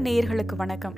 அன்பு நேயர்களுக்கு வணக்கம்.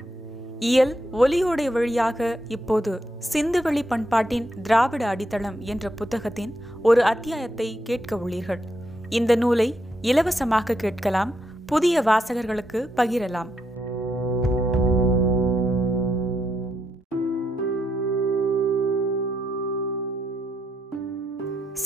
இயல் ஒலியோடை வழியாக இப்போது சிந்துவெளி பண்பாட்டின் திராவிட அடித்தளம் என்ற புத்தகத்தின் ஒரு அத்தியாயத்தை கேட்க உள்ளீர்கள். இந்த நூலை இலவசமாக கேட்கலாம் புதிய வாசகர்களுக்கு பகிரலாம்.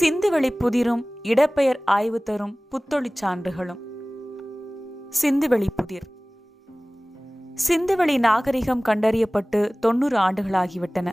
சிந்துவெளி புதிரும் இடப்பெயர் ஆய்வு தரும் புத்தொழிச் சான்றுகளும். சிந்துவெளி புதிர். சிந்துவெளி நாகரிகம் கண்டறியப்பட்டு தொண்ணூறு ஆண்டுகளாகிவிட்டன.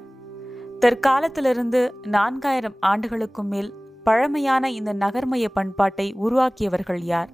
தற்காலத்திலிருந்து நான்காயிரம் ஆண்டுகளுக்கும் மேல் பழமையான இந்த நகர்மய பண்பாட்டை உருவாக்கியவர்கள் யார்?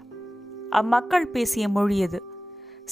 அம்மக்கள் பேசிய மொழியது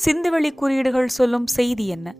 சிந்துவெளி குறியீடுகள் சொல்லும் செய்தி என்ன?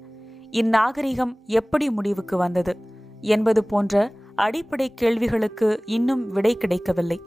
இந்நாகரிகம் எப்படி முடிவுக்கு வந்தது? என்பது போன்ற அடிப்படை கேள்விகளுக்கு இன்னும் விடை கிடைக்கவில்லை.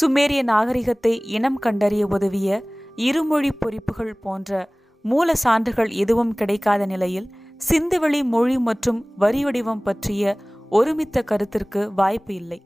சுமேரிய நாகரிகத்தை இனம் கண்டறிய உதவிய இருமொழி பொறிப்புகள் போன்ற மூல சான்றுகள் எதுவும் கிடைக்காத நிலையில் சிந்துவெளி மொழி மற்றும் வரி வடிவம் பற்றிய ஒருமித்த கருத்திற்கு வாய்ப்பு இல்லை.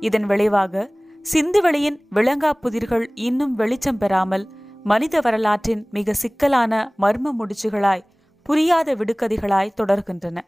இதன் விளைவாக சிந்துவெளியின் விளங்கா புதிர்கள் இன்னும் வெளிச்சம் பெறாமல் மனித வரலாற்றின் மிக சிக்கலான மர்ம முடிச்சுகளாய் புரியாத விடுகதைகளாய் தொடர்கின்றன.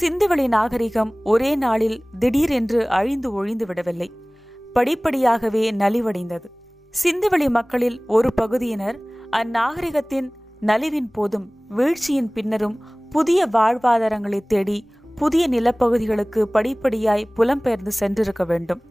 சிந்துவெளி நாகரிகம் ஒரே நாளில் திடீரென்று அழிந்து ஒழிந்து விடவில்லை. படிப்படியாகவே நலிவடைந்தது. சிந்துவெளி மக்களில் ஒரு பகுதியினர் அந்நாகரிகத்தின் நலிவின் போதும் வீழ்ச்சியின் பின்னரும் புதிய வாழ்வாதாரங்களை தேடி புதிய நிலப்பகுதிகளுக்கு படிப்படியாய் புலம்பெயர்ந்து சென்றிருக்க வேண்டும்.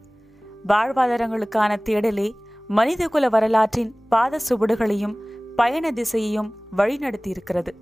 வாழ்வாதாரங்களுக்கான தேடலே மனிதகுல வரலாற்றின் பாத சுவடுகளையும் பயண திசையையும் வழிநடத்தியிருக்கிறது.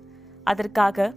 அதற்காக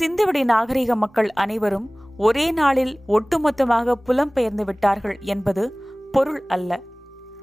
சிந்துவெளி நாகரிக மக்கள் அனைவரும் ஒரே நாளில் ஒட்டுமொத்தமாக புலம்பெயர்ந்து விட்டார்கள் என்பது பொருள் அல்ல.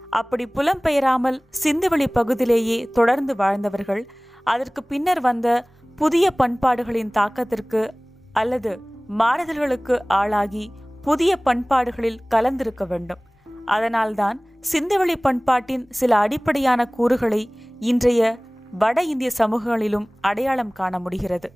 அப்படி புலம்பெயராமல் சிந்துவெளி பகுதியிலேயே தொடர்ந்து வாழ்ந்தவர்கள் அதற்கு பின்னர் வந்த புதிய பண்பாடுகளின் தாக்கத்திற்கு அல்லது மாறுதல்களுக்கு ஆளாகி புதிய பண்பாடுகளில் கலந்திருக்க வேண்டும். அதனால்தான் சிந்துவெளி பண்பாட்டின் சில அடிப்படையான கூறுகளை இன்றைய வட இந்திய சமூகங்களிலும் அடையாளம் காண முடிகிறது.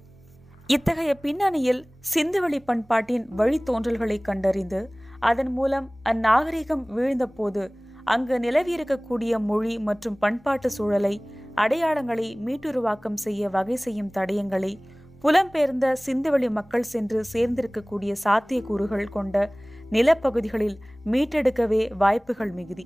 இத்தகைய பின்னணியில் சிந்துவெளி பண்பாட்டின் வழித்தோன்றல்களை கண்டறிந்து அதன் மூலம் அந்நாகரிகம் வீழ்ந்தபோது அங்கு நிலவியிருக்கக்கூடிய மொழி மற்றும் பண்பாட்டு சூழலை அடையாளங்களை மீட்டுருவாக்கம் செய்ய வகை செய்யும் தடயங்களை புலம்பெயர்ந்த சிந்துவெளி மக்கள் சென்று சேர்ந்திருக்கக்கூடிய சாத்தியக்கூறுகள் கொண்ட நிலப்பகுதிகளில் மீட்டெடுக்கவே வாய்ப்புகள் மிகுதி.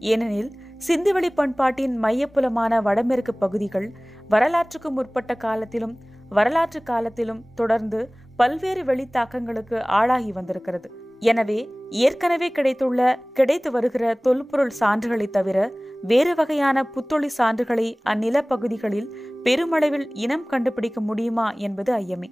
ஏனெனில் சிந்துவெளி பண்பாட்டின் மையப்புலமான வடமேற்கு பகுதிகள் வரலாற்றுக்கு முற்பட்ட காலத்திலும் வரலாற்று காலத்திலும் தொடர்ந்து பல்வேறு வெளித்தாக்கங்களுக்கு ஆளாகி வந்திருக்கிறது. எனவே ஏற்கனவே கிடைத்துள்ள கிடைத்து வருகிற தொல்பொருள் சான்றுகளை தவிர வேறு வகையான புத்தொழி சான்றுகளை அந்நிலப்பகுதிகளில் பெருமளவில் இனம் கண்டுபிடிக்க முடியுமா என்பது ஐயமே.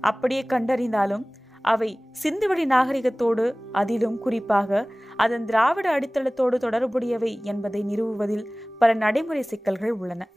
அப்படியே கண்டறிந்தாலும் அவை சிந்துவெளி நாகரிகத்தோடு அதிலும் குறிப்பாக அதன் திராவிட அடித்தளத்தோடு தொடர்புடையவை என்பதை நிறுவுவதில் பல நடைமுறை சிக்கல்கள் உள்ளன.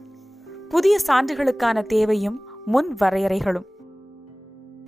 புதிய சான்றுகளுக்கான தேவையும் முன் வரையறைகளும்.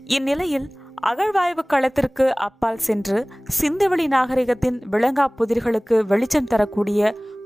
இந்நிலையில் அகழ்வாய்வு களத்திற்கு அப்பால் சென்று சிந்துவெளி நாகரிகத்தின் விளங்கா புதிர்களுக்கு வெளிச்சம் தரக்கூடிய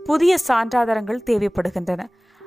புதிய சான்றாதாரங்கள் தேவைப்படுகின்றன.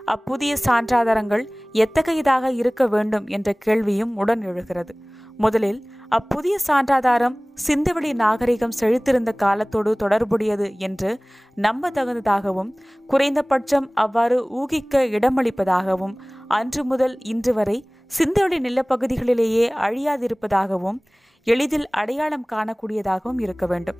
அப்புதிய சான்றாதாரங்கள் எத்தகையதாக இருக்க வேண்டும் என்ற கேள்வியும் உடன் எழுகிறது. முதலில் அப்புதிய சான்றாதாரம் சிந்துவெளி நாகரிகம் செழித்திருந்த காலத்தோடு தொடர்புடையது என்று நம்ப தகுந்ததாகவும் குறைந்தபட்சம் அவ்வாறு ஊகிக்க இடமளிப்பதாகவும் அன்று முதல் இன்று வரை சிந்துவெளி நிலப்பகுதிகளிலேயே அழியாதிருப்பதாகவும் எளிதில் அடையாளம் காணக்கூடியதாகவும் இருக்க வேண்டும்.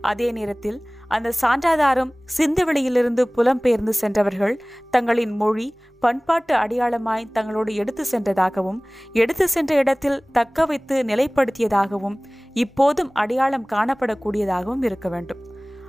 அதே நேரத்தில் அந்த சான்றாதாரம் சிந்துவெளியிலிருந்து புலம்பெயர்ந்து சென்றவர்கள் தங்களின் மொழி பண்பாட்டு அடையாளமாய் தங்களோடு எடுத்து சென்றதாகவும் எடுத்து சென்ற இடத்தில் தக்க வைத்து நிலைப்படுத்தியதாகவும் இப்போதும் அடையாளம் காணப்படக்கூடியதாகவும் இருக்க வேண்டும்.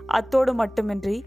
அத்தோடு மட்டுமின்றி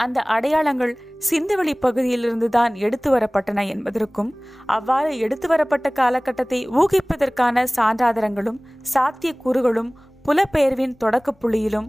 அந்த அடையாளங்கள் சிந்துவெளி பகுதியிலிருந்து தான் எடுத்து வரப்பட்டன என்பதற்கும் அவ்வாறு எடுத்து வரப்பட்ட காலகட்டத்தை ஊகிப்பதற்கான சான்றாதாரங்களும் சாத்தியக்கூறுகளும் புலப்பெயர்வின் தொடக்க புள்ளியிலும்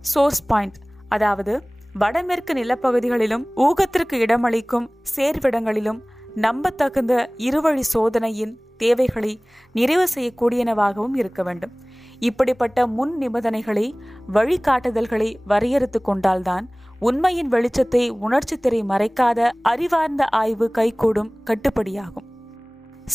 சோர்ஸ் பாயிண்ட் அதாவது வடமேற்கு நிலப்பகுதிகளிலும் ஊகத்திற்கு இடமளிக்கும் சேர்விடங்களிலும் நம்பத்தகுந்த இருவழி சோதனையின் தேவைகளை நிறைவு செய்யக்கூடியனவாகவும் இருக்க வேண்டும். இப்படிப்பட்ட முன் நிபந்தனைகளை வழிகாட்டுதல்களை வரையறுத்து கொண்டால்தான் உண்மையின் வெளிச்சத்தை உணர்ச்சி திரை மறைக்காத அறிவார்ந்த ஆய்வு கைகூடும் கட்டுப்படியாகும்.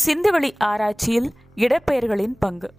சிந்துவெளி ஆராய்ச்சியில் இடப்பெயர்களின் பங்கு.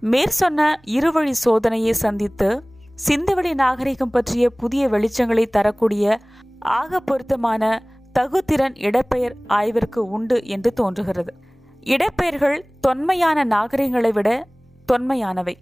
மேற்சொன்ன இருவழி சோதனையை சந்தித்து சிந்துவெளி நாகரிகம் பற்றிய புதிய வெளிச்சங்களை தரக்கூடிய ஆக பொருத்தமான தகுதிறன் இடப்பெயர் ஆய்விற்கு உண்டு என்று தோன்றுகிறது. இடப்பெயர்கள் தொன்மையான நாகரிகங்களை விட தொன்மையானவை.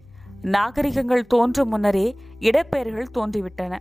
நாகரிகங்கள் தோன்றும் முன்னரே இடப்பெயர்கள் தோன்றிவிட்டன.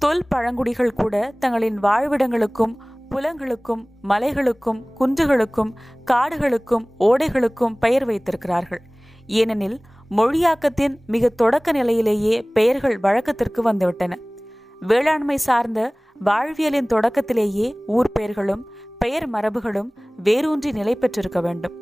தொல் பழங்குடிகள் கூட தங்களின் வாழ்விடங்களுக்கும் புலங்களுக்கும் மலைகளுக்கும் குன்றுகளுக்கும் காடுகளுக்கும் ஓடைகளுக்கும் பெயர் வைத்திருக்கிறார்கள். ஏனெனில் மொழியாக்கத்தின் மிக தொடக்க நிலையிலேயே பெயர்கள் வழக்கத்திற்கு வந்துவிட்டன. வேளாண்மை சார்ந்த வாழ்வியலின் தொடக்கத்திலேயே ஊர் பெயர்களும் பெயர் மரபுகளும் வேரூன்றி நிலை பெற்றிருக்க வேண்டும்.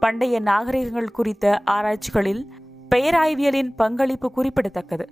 பண்டைய நாகரிகங்கள் குறித்த ஆராய்ச்சிகளில் பெயராய்வியலின் பங்களிப்பு குறிப்பிடத்தக்கது.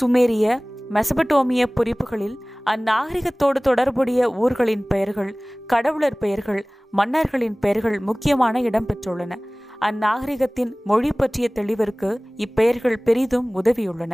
சுமேரிய மெசபடோமிய பொறிப்புகளில் அந்நாகரிகத்தோடு தொடர்புடைய ஊர்களின் பெயர்கள் கடவுளர் பெயர்கள் மன்னர்களின் பெயர்கள் முக்கியமான இடம் பெற்றுள்ளன. அந்நாகரிகத்தின் மொழி பற்றிய தெளிவிற்கு இப்பெயர்கள் பெரிதும் உதவியுள்ளன.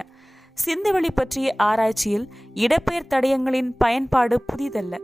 சிந்துவெளி பற்றிய ஆராய்ச்சியில் இடப்பெயர் தடயங்களின் பயன்பாடு புதிதல்ல.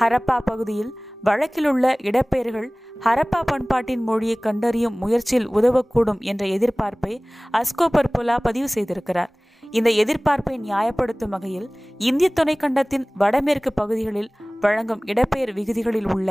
ஹரப்பா பகுதியில் வழக்கிலுள்ள இடப்பெயர்கள் ஹரப்பா பண்பாட்டின் மொழியை கண்டறியும் முயற்சியில் உதவக்கூடும் என்ற எதிர்பார்ப்பை அஸ்கோபர் புலா பதிவு செய்திருக்கிறார். இந்த எதிர்பார்ப்பை நியாயப்படுத்தும் வகையில் இந்திய துணைக்கண்டத்தின் வடமேற்கு பகுதிகளில் வழங்கும் இடப்பெயர் விகுதிகளில் உள்ள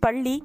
பள்ளி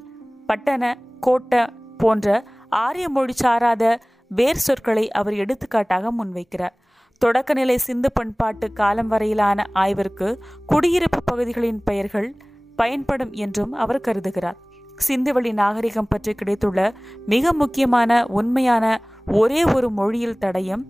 பட்டண கோட்ட போன்ற ஆரிய மொழி சாராத வேர் சொற்களை அவர் எடுத்துக்காட்டாக முன்வைக்கிறார். தொடக்கநிலை சிந்து பண்பாட்டு காலம் வரையிலான ஆய்விற்கு குடியிருப்பு பகுதிகளின் பெயர்கள் பயன்படும் என்றும் அவர் கருதுகிறார். சிந்துவெளி நாகரிகம் பற்றி கிடைத்துள்ள மிக முக்கியமான உண்மையான ஒரே ஒரு மொழியில் தடயம்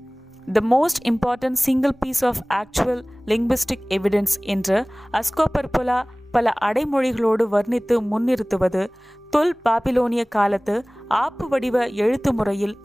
the most important single piece of actual linguistic evidence என்று அஸ்கோபர்புலா பல அடைமொழிகளோடு வர்ணித்து முன்னிறுத்துவது தொல் பாபிலோனிய காலத்து ஆப்பு வடிவ எழுத்து முறையில்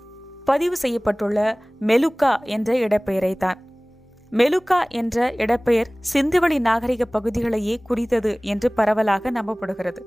பதிவு செய்யப்பட்டுள்ள மெலுக்கா என்ற இடப்பெயரை தான் மெலுக்கா என்ற இடப்பெயர் சிந்துவெளி நாகரிக பகுதிகளையே குறித்தது என்று பரவலாக நம்பப்படுகிறது.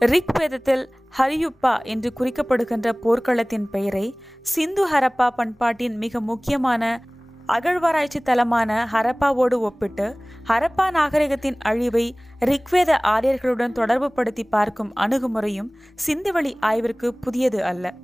ரிக்வேதத்தில் ஹரியுப்பா என்று குறிக்கப்படுகின்ற போர்க்களத்தின் பெயரை சிந்து ஹரப்பா பண்பாட்டின் மிக முக்கியமான அகழ்வாராய்ச்சி தலமான ஹரப்பாவோடு ஒப்பிட்டு ஹரப்பா நாகரிகத்தின் அழிவை ரிக்வேத ஆரியர்களுடன் தொடர்புபடுத்தி பார்க்கும் அணுகுமுறையும் சிந்துவெளி ஆய்விற்கு புதியது அல்ல.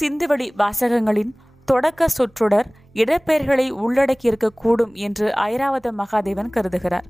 சிந்துவெளி வாசகங்களின் தொடக்க சொற்றொடர் இடப்பெயர்களை உள்ளடக்கியிருக்கக்கூடும் என்று ஐராவத மகாதேவன் கருதுகிறார்.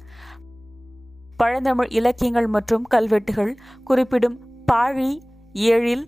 பழந்தமிழ் இலக்கியங்கள் மற்றும் கல்வெட்டுகள் குறிப்பிடும் பாழி ஏழில்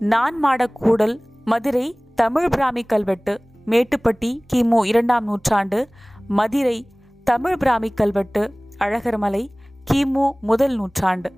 நான்மாடக்கூடல் மதுரை தமிழ் பிராமி கல்வெட்டு மேட்டுப்பட்டி கிமு இரண்டாம் நூற்றாண்டு மதுரை தமிழ் பிராமி கல்வெட்டு அழகர்மலை கிமு முதல் நூற்றாண்டு.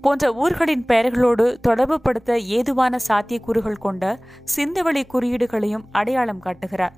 போன்ற ஊர்களின் பெயர்களோடு தொடர்புபடுத்த ஏதுவான சாத்தியக்கூறுகள் கொண்ட சிந்துவெளி குறியீடுகளையும் அடையாளம் காட்டுகிறார்.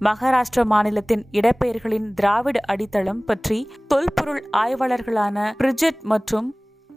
மகாராஷ்டிர மாநிலத்தின் இடப்பெயர்களின் திராவிட அடித்தளம் பற்றி தொல்பொருள் ஆய்வாளர்களான பிரிஜெட் மற்றும்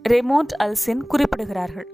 ரெமோண்ட் அல்சின் குறிப்பிடுகிறார்கள்.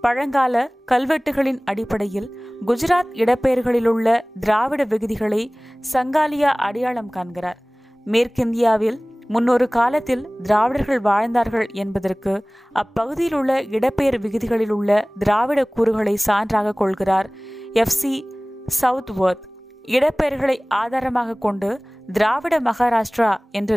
பழங்கால கல்வெட்டுகளின் அடிப்படையில் குஜராத் இடப்பெயர்களிலுள்ள திராவிட விகுதிகளை சங்காலியா அடையாளம் காண்கிறார். மேற்கிந்தியாவில் முன்னொரு காலத்தில் திராவிடர்கள் வாழ்ந்தார்கள் என்பதற்கு அப்பகுதியில் உள்ள இடப்பெயர் விகுதிகளில் உள்ள திராவிட கூறுகளை சான்றாக கொள்கிறார் எஃப் சி சவுத் வர்த் இடப்பெயர்களை ஆதாரமாக கொண்டு திராவிட மகாராஷ்டிரா என்ற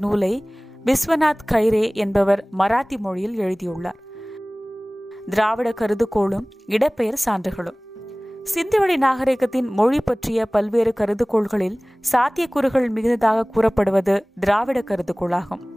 நூலை விஸ்வநாத் கைரே என்பவர் மராத்தி மொழியில் எழுதியுள்ளார். திராவிட கருதுகோளும் இடப்பெயர் சான்றுகளும். சிந்துவெளி நாகரிகத்தின் மொழி பற்றிய பல்வேறு கருதுகோள்களில் சாத்தியக்கூறுகள் மிகுந்ததாக கூறப்படுவது திராவிட கருதுகோளாகும்.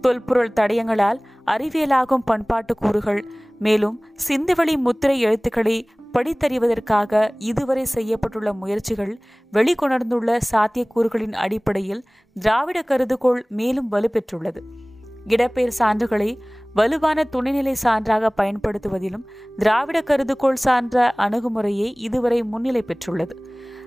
தொல்பொருள் தடயங்களால் அறிவியலாகும் பண்பாட்டு கூறுகள் மேலும் சிந்துவெளி முத்திரை எழுத்துக்களை படித்தறிவதற்காக இதுவரை செய்யப்பட்டுள்ள முயற்சிகள் வெளிக்கொணர்ந்துள்ள சாத்தியக்கூறுகளின் அடிப்படையில் திராவிட கருதுகோள் மேலும் வலுப்பெற்றுள்ளது. இடப்பெயர் சான்றுகளை வலுவான துணைநிலை சான்றாக பயன்படுத்துவதிலும் திராவிட கருதுகோள் சான்ற அணுகுமுறையே இதுவரை முன்னிலை பெற்றுள்ளது.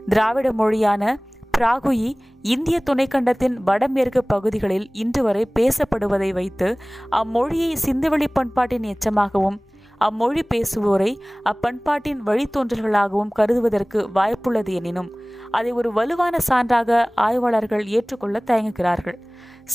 திராவிட மொழியான பிராகுயி இந்திய துணைக்கண்டத்தின் வடமேற்கு பகுதிகளில் இன்று வரை பேசப்படுவதை வைத்து அம்மொழியை சிந்துவெளி பண்பாட்டின் எச்சமாகவும் அம்மொழி பேசுவோரை அப்பண்பாட்டின் வழித்தோன்றல்களாகவும் கருதுவதற்கு வாய்ப்புள்ளது எனினும் அதை ஒரு வலுவான சான்றாக ஆய்வாளர்கள் ஏற்றுக்கொள்ள தயங்குகிறார்கள்.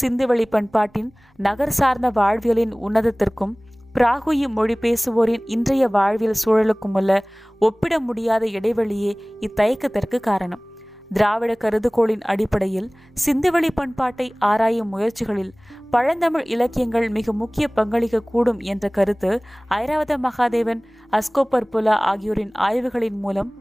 சிந்துவெளி பண்பாட்டின் நகர் சார்ந்த வாழ்வியலின் உன்னதத்திற்கும் பிராகுயி மொழி பேசுவோரின் இன்றைய வாழ்வியல் சூழலுக்குமுள்ள ஒப்பிட முடியாத இடைவெளியே இத்தயக்கத்திற்கு காரணம். திராவிட கருதுகோளின் அடிப்படையில் சிந்துவெளி பண்பாட்டை ஆராயும் முயற்சிகளில் பழந்தமிழ் இலக்கியங்கள் மிக முக்கிய பங்களிக்க கூடும் என்ற கருத்து ஐராவத மகாதேவன் அஸ்கோபர் புலா ஆகியோரின் ஆய்வுகளின் மூலம்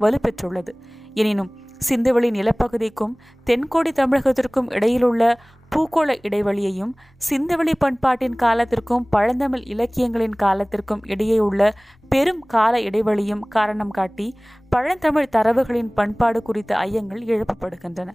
வலுப்பெற்றுள்ளது. எனினும் சிந்துவெளி நிலப்பகுதிக்கும் தென்கோடி தமிழகத்திற்கும் இடையிலுள்ள பூகோள இடைவெளியையும் சிந்துவெளி பண்பாட்டின் காலத்திற்கும் பழந்தமிழ் இலக்கியங்களின் காலத்திற்கும் இடையே உள்ள பெரும் கால இடைவெளியும் காரணம் காட்டி பழந்தமிழ் தரவுகளின் பண்பாடு குறித்த ஐயங்கள் எழுப்பப்படுகின்றன.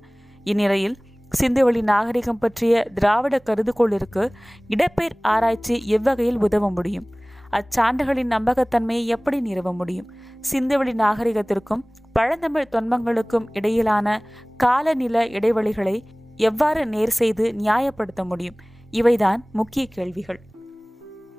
இந்நிலையில் சிந்துவெளி நாகரிகம் பற்றிய திராவிட கருதுகோளிற்கு இடப்பெயர் ஆராய்ச்சி எவ்வகையில் உதவ முடியும்? அச்சான்றுகளின் நம்பகத்தன்மையை எப்படி நிறுவ முடியும்? சிந்துவெளி நாகரிகத்திற்கும் பழந்தமிழ் தொன்மங்களுக்கும் இடையிலான காலநில இடைவெளிகளை எவ்வாறு நேர் செய்து நியாயப்படுத்த முடியும்? இவைதான் முக்கிய கேள்விகள்.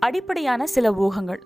அடிப்படையான சில ஊகங்கள்.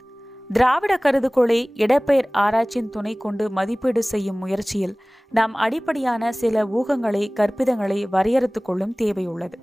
திராவிட கருதுகோளை இடப்பெயர் ஆராய்ச்சியின் துணை கொண்டு மதிப்பீடு செய்யும் முயற்சியில் நாம் அடிப்படையான சில ஊகங்களை கற்பிதங்களை வரையறுத்து கொள்ளும் தேவை உள்ளது.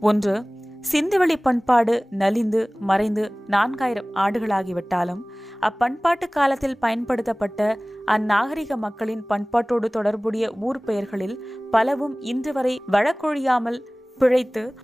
ஒன்று சிந்துவெளி பண்பாடு நலிந்து மறைந்து நான்காயிரம் ஆண்டுகளாகிவிட்டாலும் அப்பண்பாட்டு காலத்தில் பயன்படுத்தப்பட்ட அந்நாகரிக மக்களின் பண்பாட்டோடு தொடர்புடைய ஊர் பெயர்களில் பலவும் இன்று வரை வழக்கொழியாமல் பிழைத்து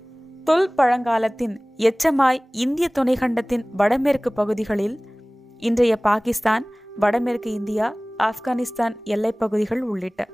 தொல் பழங்காலத்தின் எச்சமாய் இந்திய துணைக்கண்டத்தின் வடமேற்கு பகுதிகளில் இன்றைய பாகிஸ்தான் வடமேற்கு இந்தியா ஆப்கானிஸ்தான் எல்லைப் பகுதிகள் உள்ளிட்ட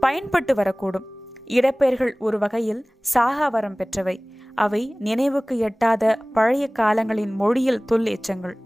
பயன்பட்டு வரக்கூடும். இடப்பெயர்கள் ஒரு வகையில் சாகாவரம் பெற்றவை. அவை நினைவுக்கு எட்டாத பழைய காலங்களின் மொழியில் தொல் எச்சங்கள்.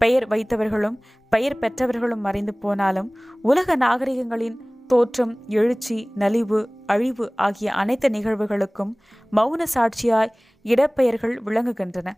பெயர் வைத்தவர்களும் பெயர் பெற்றவர்களும் மறைந்து போனாலும் உலக நாகரிகங்களின் தோற்றம் எழுச்சி நலிவு அழிவு ஆகிய அனைத்து நிகழ்வுகளுக்கும் மௌன சாட்சியாய் இடப்பெயர்கள் விளங்குகின்றன.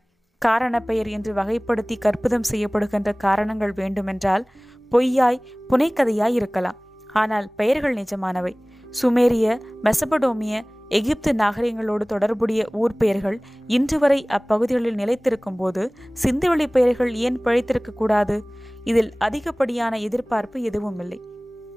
காரணப்பெயர் என்று வகைப்படுத்தி கற்பிதம் செய்யப்படுகின்ற காரணங்கள் வேண்டுமென்றால் பொய்யாய் புனைக்கதையாய் இருக்கலாம். ஆனால் பெயர்கள் நிஜமானவை. சுமேரிய மெசபடோமிய எகிப்து நாகரிகங்களோடு தொடர்புடைய ஊர் பெயர்கள் இன்று வரை அப்பகுதிகளில் நிலைத்திருக்கும் போது சிந்துவெளி பெயர்கள் ஏன் பிழைத்திருக்க கூடாது? இதில் அதிகப்படியான எதிர்பார்ப்பு எதுவும் இல்லை.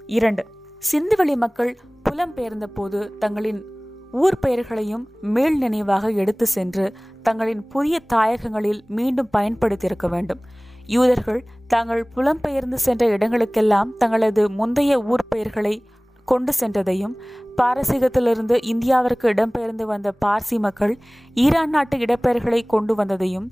இரண்டு சிந்துவெளி மக்கள் புலம்பெயர்ந்த போது தங்களின் ஊர் பெயர்களையும் மேல் நினைவாக எடுத்து சென்று தங்களின் புதிய தாயகங்களில் மீண்டும் பயன்படுத்தியிருக்க வேண்டும். யூதர்கள் தாங்கள் புலம்பெயர்ந்து சென்ற இடங்களுக்கெல்லாம் தங்களது முந்தைய ஊர் பெயர்களை கொண்டு சென்றதையும் பாரசீகத்திலிருந்து இந்தியாவிற்கு இடம்பெயர்ந்து வந்த பார்சி மக்கள் ஈரான் நாட்டு இடப்பெயர்களை கொண்டு வந்ததையும்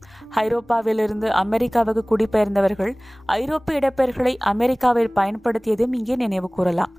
ஐரோப்பாவிலிருந்து அமெரிக்காவுக்கு குடிபெயர்ந்தவர்கள் ஐரோப்பிய இடப்பெயர்களை அமெரிக்காவில் பயன்படுத்தியதும் இங்கே நினைவு கூறலாம்.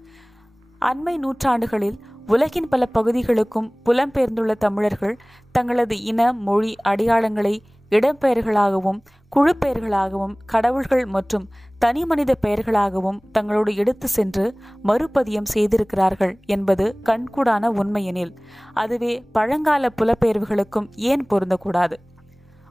அண்மை நூற்றாண்டுகளில் உலகின் பல பகுதிகளுக்கும் புலம்பெயர்ந்துள்ள தமிழர்கள் தங்களது இன மொழி அடையாளங்களை இடம்பெயர்களாகவும் குழு பெயர்களாகவும் கடவுள்கள் மற்றும் தனி மனித பெயர்களாகவும் தங்களோடு எடுத்து சென்று மறுபதியம் செய்திருக்கிறார்கள் என்பது கண்கூடான உண்மையெனில் அதுவே பழங்கால புலப்பெயர்வுகளுக்கும் ஏன் பொருந்தக்கூடாது?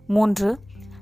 மூன்று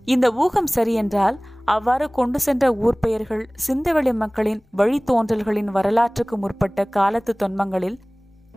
இந்த ஊகம் சரியென்றால் அவ்வாறு கொண்டு சென்ற ஊர் பெயர்கள் சிந்தவெளி மக்களின் வழித்தோன்றல்களின் வரலாற்றுக்கு முற்பட்ட காலத்து தொன்மங்களில்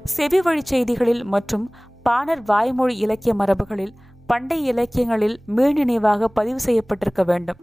செவி வழி செய்திகளில் மற்றும் பாணர் வாய்மொழி இலக்கிய மரபுகளில் பண்டை இலக்கியங்களில் மீள்நினைவாக பதிவு செய்யப்பட்டிருக்க வேண்டும்.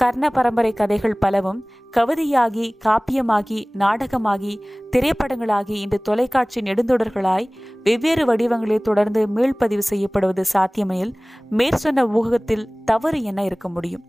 கர்ண பரம்பரை கதைகள் பலவும் கவிதையாகி காப்பியமாகி நாடகமாகி திரைப்படங்களாகி இன்று தொலைக்காட்சி நெடுந்தொடர்களாய் வெவ்வேறு வடிவங்களில் தொடர்ந்து மீள்பதிவு செய்யப்படுவது சாத்தியமெனில் மேற்சொன்ன ஊகத்தில் தவறு என்ன இருக்க முடியும்.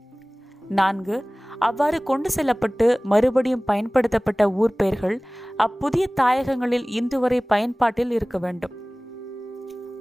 நான்கு அவ்வாறு கொண்டு செல்லப்பட்டு மறுபடியும் பயன்படுத்தப்பட்ட ஊர் பெயர்கள் அப்புதிய தாயகங்களில் இன்று வரை பயன்பாட்டில் இருக்க வேண்டும்.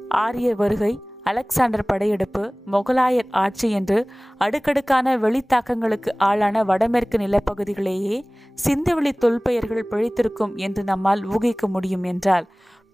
ஆரிய வருகை அலெக்சாண்டர் படையெடுப்பு மொகலாயர் ஆட்சி என்று அடுக்கடுக்கான வெளித்தாக்கங்களுக்கு ஆளான வடமேற்கு நிலப்பகுதிகளேயே சிந்துவெளி தொல்பெயர்கள் பிழைத்திருக்கும் என்று நம்மால் ஊகிக்க முடியும் என்றால்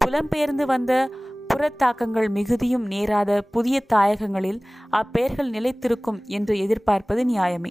புலம்பெயர்ந்து வந்த புறத்தாக்கங்கள் மிகுதியும் நேராத புதிய தாயகங்களில் அப்பெயர்கள் நிலைத்திருக்கும் என்று எதிர்பார்ப்பது நியாயமே.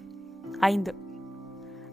ஐந்து.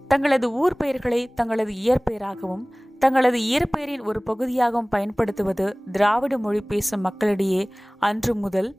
தங்களது ஊர் பெயர்களை தங்களது இயற்பெயராகவும் தங்களது இயற்பெயரின் ஒரு பகுதியாகவும் பயன்படுத்துவது திராவிட மொழி பேசும் மக்களிடையே அன்று முதல்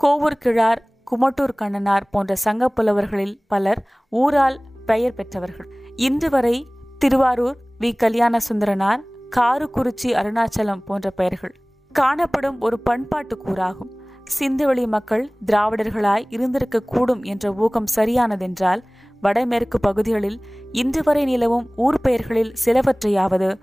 கோவூர் கிழார் குமட்டூர் கண்ணனார் போன்ற சங்க புலவர்களில் பலர் ஊரால் பெயர் பெற்றவர்கள். இன்று வரை திருவாரூர் வி. கல்யாண சுந்தரனார் காருக்குறிச்சி அருணாச்சலம் போன்ற பெயர்கள் காணப்படும் ஒரு பண்பாட்டு கூறாகும். சிந்துவெளி மக்கள் திராவிடர்களாய் இருந்திருக்க கூடும் என்ற ஊகம் சரியானதென்றால் வடமேற்கு பகுதிகளில் இன்று வரை நிலவும் ஊர் பெயர்களில் சிலவற்றையாவது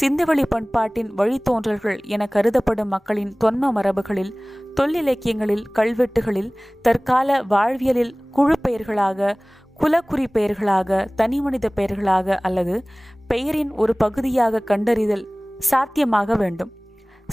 சிந்துவெளி பண்பாட்டின் வழித்தோன்றல்கள் என கருதப்படும் மக்களின் தொன்ம மரபுகளில் தொல்லிலக்கியங்களில் கல்வெட்டுகளில் தற்கால வாழ்வியலில் குழு பெயர்களாக குலக்குறி பெயர்களாக தனிமனித பெயர்களாக அல்லது பெயரின் ஒரு பகுதியாக கண்டறிதல் சாத்தியமாக வேண்டும்.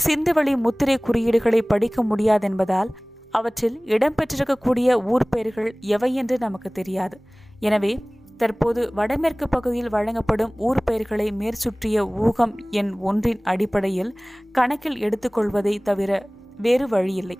சிந்துவெளி முத்திரை குறியீடுகளை படிக்க முடியாதென்பதால் அவற்றில் இடம்பெற்றிருக்கக்கூடிய ஊர் பெயர்கள் எவை என்று நமக்கு தெரியாது. எனவே தற்போது வடமேற்கு பகுதியில் வழங்கப்படும் ஊர் பெயர்களை மேற்சுற்றிய ஊகம் எண் ஒன்றின் அடிப்படையில் கணக்கில் எடுத்துக்கொள்வதை தவிர வேறு வழியில்லை.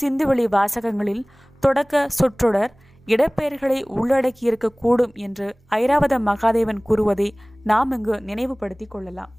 சிந்துவெளி வாசகங்களில் தொடக்க சொற்றொடர் இடப்பெயர்களை உள்ளடக்கியிருக்கக்கூடும் என்று ஐராவத மகாதேவன் கூறுவதை நாம் இங்கு நினைவுபடுத்திக் கொள்ளலாம்.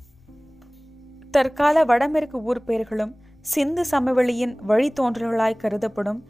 தற்கால வடமேற்கு ஊர் பெயர்களும் சிந்து சமவெளியின் வழித்தோன்றல்களாய் கருதப்படும்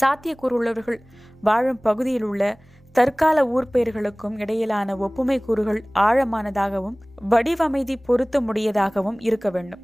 சாத்தியக்கூறுள்ளவர்கள் வாழும் பகுதியில் உள்ள தற்கால ஊர்பெயர்களுக்கும் இடையிலான ஒப்புமை கூறுகள் ஆழமானதாகவும் வடிவமைதி பொருத்தமுடையதாகவும் இருக்க வேண்டும்.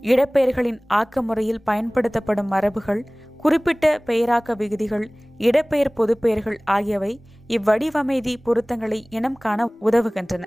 இடப்பெயர்களின் ஆக்க முறையில் பயன்படுத்தப்படும் மரபுகள் குறிப்பிட்ட பெயராக்க விகுதிகள் இடப்பெயர் பொதுப்பெயர்கள் ஆகியவை இவ்வடிவமைதி பொருத்தங்களை இனம் காண உதவுகின்றன.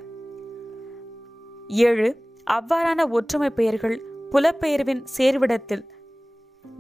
ஏழு அவ்வாறான ஒற்றுமை பெயர்கள் புலப்பெயர்வின் சேர்விடத்தில்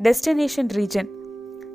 டெஸ்டினேஷன் ரீஜன்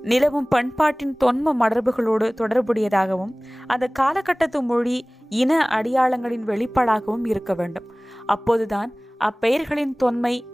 நிலவும் பண்பாட்டின் தொன்ம மரபுகளோடு தொடர்புடையதாகவும் அந்த காலகட்டத்து மொழி இன அடையாளங்களின் வெளிப்பாடாகவும் இருக்க வேண்டும். அப்போதுதான் அப்பெயர்களின் தொன்மை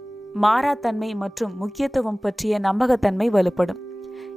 மாறாத்தன்மை மற்றும் முக்கியத்துவம் பற்றிய நம்பகத்தன்மை வலுப்படும்.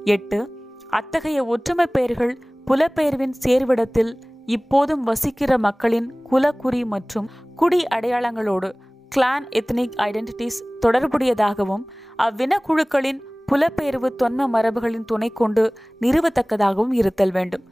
எட்டு அத்தகைய ஒற்றுமை பெயர்கள் புலப்பெயர்வின் சேர்விடத்தில் இப்போதும் வசிக்கிற மக்களின் குலக்குறி மற்றும் குடி அடையாளங்களோடு கிளான் எத்னிக் ஐடென்டிட்டிஸ் தொடர்புடையதாகவும் அவ்வினக்குழுக்களின் புலப்பெயர்வு தொன்ம மரபுகளின் துணை கொண்டு நிறுவத்தக்கதாகவும் இருத்தல் வேண்டும்.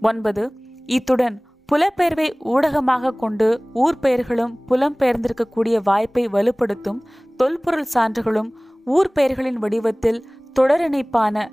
ஒன்பது இத்துடன் புலப்பெயர்வை ஊடகமாக கொண்டு ஊர் பெயர்களும் புலம்பெயர்ந்திருக்கக்கூடிய வாய்ப்பை வலுப்படுத்தும் தொல்பொருள் சான்றுகளும் ஊர் பெயர்களின் வடிவத்தில் தொடரிணைப்பான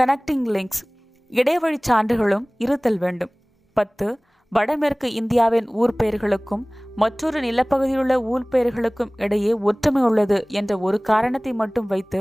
கனெக்டிங் லிங்க்ஸ் இடைவழி சான்றுகளும் இருத்தல் வேண்டும். பத்து வடமேற்கு இந்தியாவின் ஊர் பெயர்களுக்கும் மற்றொரு நிலப்பகுதியிலுள்ள ஊர் பெயர்களுக்கும் இடையே ஒற்றுமை உள்ளது என்ற ஒரு காரணத்தை மட்டும் வைத்து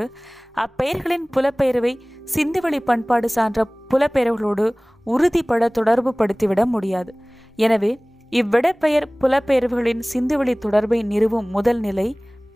அப்பெயர்களின் புலப்பெயர்வை சிந்துவெளி பண்பாடு சான்ற புலப்பெயர்களோடு உறுதிப்பட தொடர்பு படுத்திவிட முடியாது. எனவே இவ்விடப்பெயர் புலப்பெயர்வுகளின் சிந்துவெளி தொடர்பை நிறுவும் முதல் நிலை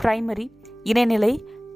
பிரைமரி இணைநிலை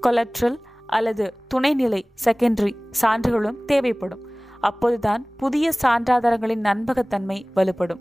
கொலட்ரல் அல்லது துணைநிலை செகண்டரி சான்றுகளும் தேவைப்படும். அப்போதுதான் புதிய சான்றாதாரங்களின் நண்பகத்தன்மை வலுப்படும்.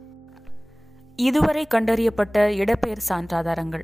இதுவரை கண்டறியப்பட்ட இடப்பெயர் சான்றாதாரங்கள்.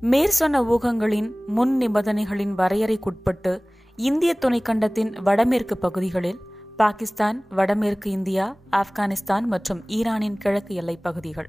மேற்சொன்ன ஊகங்களின் முன் நிபந்தனைகளின் வரையறைக்குட்பட்டு இந்திய துணைக்கண்டத்தின் வடமேற்கு பகுதிகளில் பாகிஸ்தான் வடமேற்கு இந்தியா ஆப்கானிஸ்தான் மற்றும் ஈரானின் கிழக்கு எல்லைப் பகுதிகள்.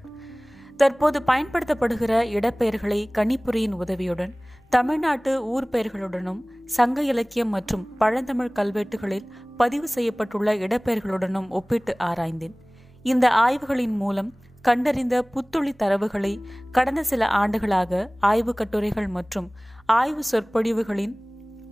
தற்போது பயன்படுத்தப்படுகிற இடப்பெயர்களை கணிப்புரியின் உதவியுடன் தமிழ்நாட்டு ஊர் பெயர்களுடனும் சங்க இலக்கியம் மற்றும் பழந்தமிழ் கல்வெட்டுகளில் பதிவு செய்யப்பட்டுள்ள இடப்பெயர்களுடனும் ஒப்பிட்டு ஆராய்ந்தேன். இந்த ஆய்வுகளின் மூலம் கண்டறிந்த புத்துளி தரவுகளை கடந்த சில ஆண்டுகளாக ஆய்வு கட்டுரைகள் மற்றும் ஆய்வு சொற்பொழிவுகளின்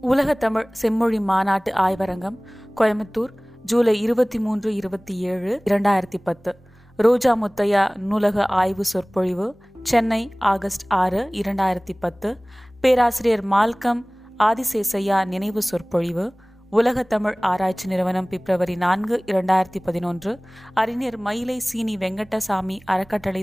உலக தமிழ் செம்மொழி மாநாட்டு ஆய்வரங்கம் கோயம்புத்தூர் ஜூலை இருபத்தி மூன்று இருபத்தி ஏழு இரண்டாயிரத்தி பத்து. ரோஜா முத்தையா நூலக ஆய்வு சொற்பொழிவு சென்னை ஆகஸ்ட் ஆறு இரண்டாயிரத்தி பத்து. பேராசிரியர் மால்கம் ஆதிசேசையா நினைவு சொற்பொழிவு உலக தமிழ் ஆராய்ச்சி நிறுவனம் பிப்ரவரி நான்கு இரண்டாயிரத்தி பதினொன்று. அறிஞர் மயிலை சீனி வெங்கடசாமி அறக்கட்டளை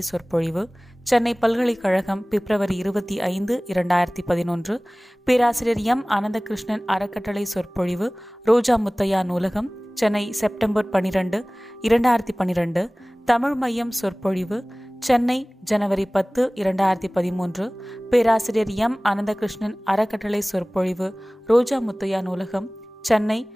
சொற்பொழிவு சென்னை பல்கலைக்கழகம் பிப்ரவரி இருபத்தி ஐந்து இரண்டாயிரத்தி பதினொன்று. பேராசிரியர் எம். அனந்தகிருஷ்ணன் அறக்கட்டளை சொற்பொழிவு ரோஜா முத்தையா நூலகம் சென்னை செப்டம்பர் பனிரெண்டு இரண்டாயிரத்தி பனிரெண்டு தமிழ் மையம் சொற்பொழிவு சென்னை ஜனவரி பத்து இரண்டாயிரத்தி பதிமூன்று. பேராசிரியர் எம். அனந்தகிருஷ்ணன் அறக்கட்டளை சொற்பொழிவு ரோஜா முத்தையா நூலகம் சென்னை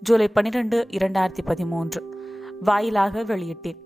ஜூலை பனிரெண்டு இரண்டாயிரத்தி பதிமூன்று. வாயிலாக வெளியிட்டேன்.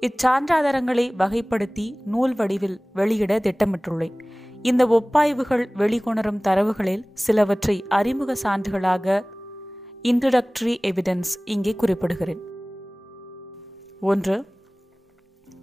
இச்சான்றாதாரங்களை வகைப்படுத்தி நூல் வடிவில் வெளியிட திட்டமிட்டுள்ளேன். இந்த ஒப்பாய்வுகள் வெளிக்கொணரும் தரவுகளில் சிலவற்றை அறிமுக சான்றுகளாக இன்ட்ரடக்டரி எவிடன்ஸ் இங்கே குறிப்பிடுகிறேன். ஒன்று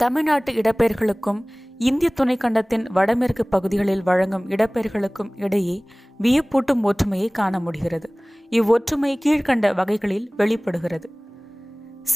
தமிழ்நாட்டு இடப்பெயர்களுக்கும் இந்திய துணைக்கண்டத்தின் வடமேற்கு பகுதிகளில் வழங்கும் இடப்பெயர்களுக்கும் இடையே வியப்பூட்டும் ஒற்றுமையை காண முடிகிறது. இவ்வொற்றுமை கீழ்கண்ட வகைகளில் வெளிப்படுகிறது.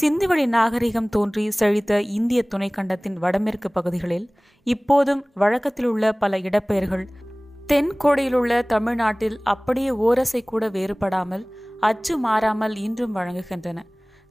சிந்துவெளி நாகரிகம் தோன்றி செழித்த இந்திய துணைக்கண்டத்தின் வடமேற்கு பகுதிகளில் இப்போதும் வழக்கத்தில் உள்ள பல இடப்பெயர்கள் தென்கோடியிலுள்ள தமிழ்நாட்டில் அப்படியே ஓரசை கூட வேறுபடாமல் அச்சு மாறாமல் இன்றும் வழங்குகின்றன.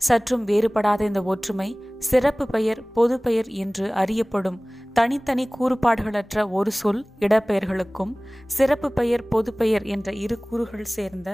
சற்றும் வேறுபடாத இந்த ஒற்றுமை சிறப்பு பெயர் பொது பெயர் என்று அறியப்படும் தனித்தனி கூறுபாடுகளற்ற ஒரு சொல் இடப்பெயர்களுக்கும் சிறப்பு பெயர் பொது பெயர் என்ற இரு கூறுகள் சேர்ந்த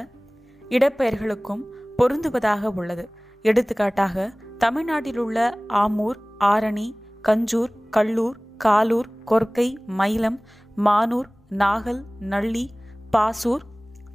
இடப்பெயர்களுக்கும் பொருந்துவதாக உள்ளது. எடுத்துக்காட்டாக தமிழ்நாட்டில் உள்ள ஆமூர் ஆரணி கஞ்சூர் கல்லூர் காலூர் கொர்க்கை மயிலம் மானூர் நாகல் நள்ளி பாசூர்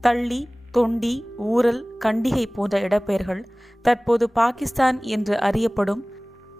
தள்ளி தொண்டி ஊரல் கண்டிகை போன்ற இடப்பெயர்கள் தற்போது பாகிஸ்தான் என்று அறியப்படும்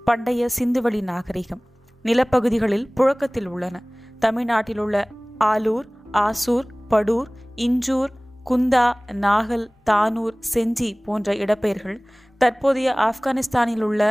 பண்டைய சிந்துவெளி நாகரிகம் நிலப்பகுதிகளில் புழக்கத்தில் உள்ளன. தமிழ்நாட்டில் உள்ள ஆலூர் ஆசூர் படூர் இஞ்சூர் குந்தா நாகல் தானூர் செஞ்சி போன்ற இடப்பெயர்கள் தற்போதைய ஆப்கானிஸ்தானில் உள்ள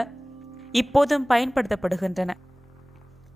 இப்போதும் பயன்படுத்தப்படுகின்றன.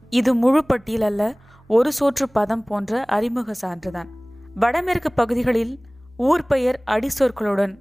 இது முழு பட்டியல் அல்ல ஒரு சோற்று பதம் போன்ற அறிமுக சான்றுதான். வடமேற்கு பகுதிகளில் ஊர் பெயர் அடிசொற்களுடன்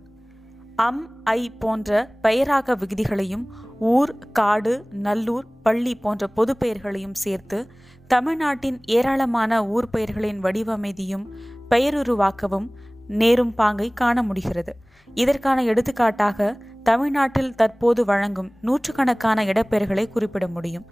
அம் ஐ போன்ற பெயராக விகுதிகளையும் ஊர் காடு நல்லூர் பள்ளி போன்ற பொது பெயர்களையும் சேர்த்து தமிழ்நாட்டின் ஏராளமான ஊர் பெயர்களின் வடிவமைதியும் பெயருருவாக்கவும் நேரும் பாங்கை காண முடிகிறது. இதற்கான எடுத்துக்காட்டாக தமிழ்நாட்டில் தற்போது வழங்கும் நூற்றுக்கணக்கான இடப்பெயர்களை குறிப்பிட முடியும்.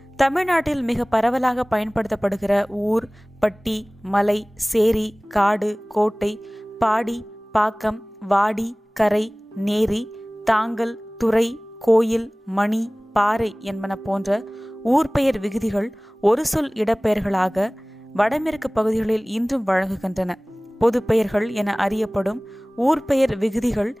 தமிழ்நாட்டில் மிக பரவலாக பயன்படுத்தப்படுகிற ஊர் பட்டி மலை சேரி காடு கோட்டை பாடி பாக்கம் வாடி கரை நேரி தாங்கல் துறை கோயில் மணி பாறை என்பன போன்ற ஊர்பெயர் விகுதிகள் ஒரு சொல் இடப்பெயர்களாக வடமேற்கு பகுதிகளில் இன்றும் வழங்குகின்றன. பொது பெயர்கள் என அறியப்படும் ஊர்பெயர் விகுதிகள்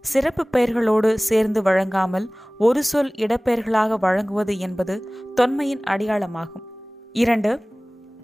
சிறப்பு பெயர்களோடு சேர்ந்து வழங்காமல் ஒரு சொல் இடப்பெயர்களாக வழங்குவது என்பது தொன்மையின் அடையாளமாகும். இரண்டு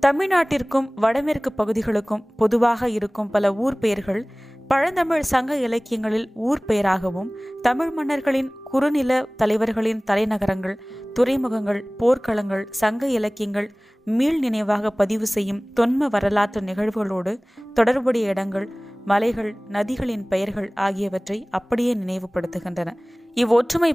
தமிழ்நாட்டிற்கும் வடமேற்கு பகுதிகளுக்கும் பொதுவாக இருக்கும் பல ஊர் பெயர்கள் பழந்தமிழ் சங்க இலக்கியங்களில் ஊர் பெயராகவும் தமிழ் மன்னர்களின் குறுநில தலைவர்களின் தலைநகரங்கள் துறைமுகங்கள் போர்க்களங்கள் சங்க இலக்கியங்கள் மீள் நினைவாக பதிவு செய்யும் தொன்ம வரலாற்று நிகழ்வுகளோடு தொடர்புடைய இடங்கள் மலைகள் நதிகளின் பெயர்கள் ஆகியவற்றை அப்படியே நினைவுபடுத்துகின்றன. இவ்வொற்றுமை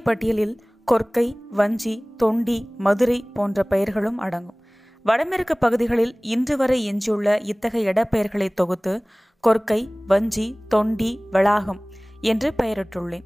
பட்டியலில் கொர்க்கை வஞ்சி தொண்டி மதுரை போன்ற பெயர்களும் அடங்கும். வடமேற்கு பகுதிகளில் இன்று வரை எஞ்சியுள்ள இத்தகைய இடப்பெயர்களை தொகுத்து கொர்க்கை வஞ்சி தொண்டி வளாகம் என்று பெயரிட்டுள்ளேன்.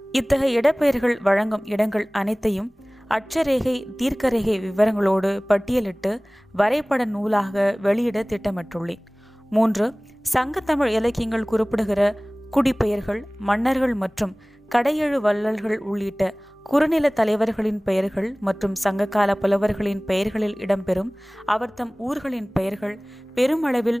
இத்தகைய இடப்பெயர்கள் வழங்கும் இடங்கள் அனைத்தையும் அட்சரேகை தீர்க்கரேகை விவரங்களோடு பட்டியலிட்டு வரைபட நூலாக வெளியிட திட்டமிட்டுள்ளேன். மூன்று சங்கத்தமிழ் இலக்கியங்கள் குறிப்பிடுகிற குடிப்பெயர்கள் மன்னர்கள் மற்றும் கடையெழு வள்ளல்கள் உள்ளிட்ட குறுநில தலைவர்களின் பெயர்கள் மற்றும் சங்ககால புலவர்களின் பெயர்களில் இடம்பெறும் அவர் தம் ஊர்களின் பெயர்கள் பெருமளவில்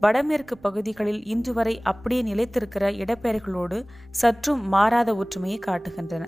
வடமேற்கு பகுதிகளில் இன்று வரை அப்படியே நிலைத்திருக்கிற இடப்பெயர்களோடு சற்றும் மாறாத ஒற்றுமையை காட்டுகின்றன.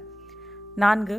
நான்கு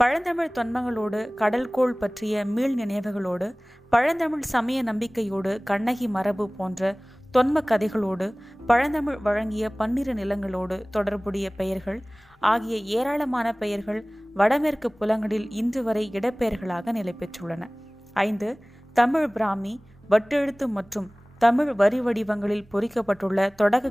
பழந்தமிழ் தொன்மங்களோடு கடல்கோள் பற்றிய மீள் நினைவுகளோடு பழந்தமிழ் சமய நம்பிக்கையோடு கண்ணகி மரபு போன்ற தொன்ம கதைகளோடு பழந்தமிழ் வழங்கிய பன்னிரு நிலங்களோடு தொடர்புடைய பெயர்கள் ஆகிய ஏராளமான பெயர்கள் வடமேற்கு புலங்களில் இன்று வரை இடப்பெயர்களாக நிலை பெற்றுள்ளன. ஐந்து தமிழ் பிராமி வட்டெழுத்து மற்றும் தமிழ் வரி வடிவங்களில் பொறிக்கப்பட்டுள்ள தொடக்க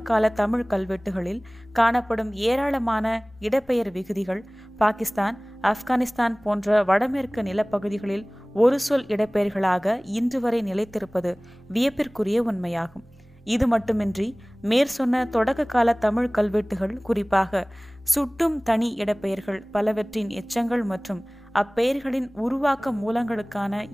கால தமிழ் கல்வெட்டுகளில் காணப்படும் ஏராளமான இடப்பெயர் விகுதிகள் பாகிஸ்தான் ஆப்கானிஸ்தான் போன்ற வடமேற்கு நிலப்பகுதிகளில் ஒரு சொல் இடப்பெயர்களாக இன்று வரை நிலைத்திருப்பது வியப்பிற்குரிய உண்மையாகும். இது மட்டுமின்றி மேற்சொன்ன தொடக்க கால தமிழ் கல்வெட்டுகள் குறிப்பாக சுட்டும் தனி இடப்பெயர்கள் பலவற்றின் எச்சங்கள் மற்றும் அப்பெயர்களின் உருவாக்க மூலங்களுக்கான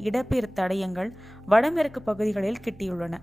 இடப்பெயர் தடயங்கள் வடமேற்கு பகுதிகளில் கிட்டியுள்ளன.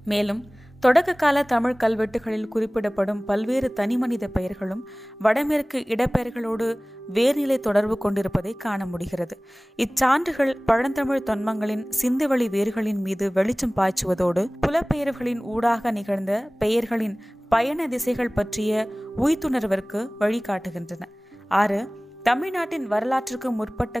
மேலும் தொடக்க கால தமிழ் கல்வெட்டுகளில் குறிப்பிடப்படும் பல்வேறு தனிமனித பெயர்களும் வடமேற்கு இடப்பெயர்களோடு வேர்நிலை தொடர்பு கொண்டிருப்பதை காண முடிகிறது. இச்சான்றுகள் பழந்தமிழ் தொன்மங்களின் சிந்துவெளி வேர்களின் மீது வெளிச்சம் பாய்ச்சுவதோடு புலப்பெயர்களின் ஊடாக நிகழ்ந்த பெயர்களின் பயண திசைகள் பற்றிய உய்த்துணர்விற்கு வழிகாட்டுகின்றன. ஆறு தமிழ்நாட்டின் வரலாற்றுக்கு முற்பட்ட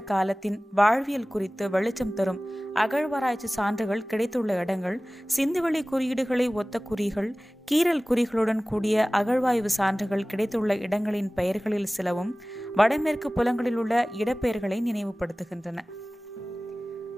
காலத்தின் வாழ்வியல் குறித்து வெளிச்சம் தரும் அகழ்வாராய்ச்சி சான்றுகள் கிடைத்துள்ள இடங்கள் சிந்துவெளி குறியீடுகளை ஒத்த குறிகள் கீரல் குறிகளுடன் கூடிய அகழ்வாய்வு சான்றுகள் கிடைத்துள்ள இடங்களின் பெயர்களில் சிலவும் வடமேற்கு புலங்களில் உள்ள இடப்பெயர்களை நினைவுபடுத்துகின்றன.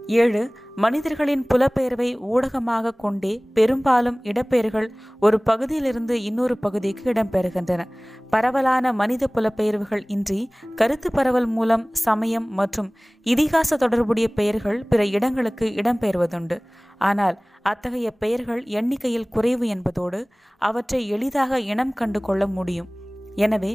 ஏழு மனிதர்களின் புலப்பெயர்வை ஊடகமாக கொண்டே பெரும்பாலும் இடப்பெயர்கள் ஒரு பகுதியிலிருந்து இன்னொரு பகுதிக்கு இடம்பெறுகின்றன பரவலான மனித புலப்பெயர்வுகள் இன்றி கருத்து பரவல் மூலம் சமயம் மற்றும் இதிகாச தொடர்புடைய பெயர்கள் பிற இடங்களுக்கு இடம்பெயர்வதுண்டு. ஆனால் அத்தகைய பெயர்கள் எண்ணிக்கையில் குறைவு என்பதோடு அவற்றை எளிதாக இனம் கண்டு கொள்ள முடியும். எனவே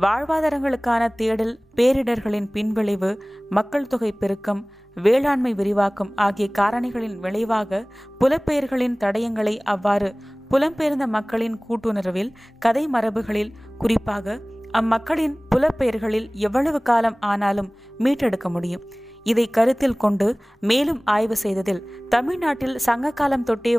வாழ்வாதாரங்களுக்கான தேடல் பேரிடர்களின் பின்விளைவு மக்கள் தொகை பெருக்கம் வேளாண்மை விரிவாக்கம் ஆகிய காரணிகளின் விளைவாக புலப்பெயர்களின் தடயங்களை அவ்வாறு புலம்பெயர்ந்த மக்களின் கூட்டுணர்வில் கதை மரபுகளில் குறிப்பாக அம்மக்களின் புலப்பெயர்களில் எவ்வளவு காலம் ஆனாலும் மீட்டெடுக்க முடியும். இதை கருத்தில் கொண்டு மேலும் ஆய்வு செய்ததில் தமிழ்நாட்டில் சங்ககாலம் தொட்டே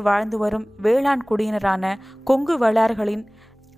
வாழ்ந்து வரும் வேளாண் குடியினரான கொங்கு வளார்களின்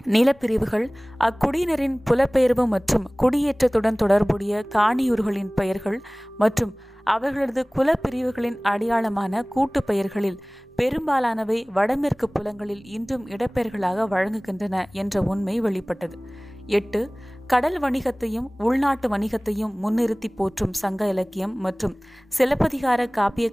நிலப்பிரிவுகள் அக்குடியினரின் புலப்பெயர்வு மற்றும் குடியேற்றத்துடன் தொடர்புடைய காணியூர்களின் பெயர்கள் மற்றும் அவர்களது குலப்பிரிவுகளின் அடையாளமான கூட்டு பெயர்களில் பெரும்பாலானவை வடமேற்கு புலங்களில் இன்றும் இடப்பெயர்களாக வழங்குகின்றன என்ற உண்மை வெளிப்பட்டது. எட்டு கடல் வணிகத்தையும் உள்நாட்டு வணிகத்தையும் முன்னிறுத்தி போற்றும் சங்க இலக்கியம் மற்றும் சிலப்பதிகார காப்பிய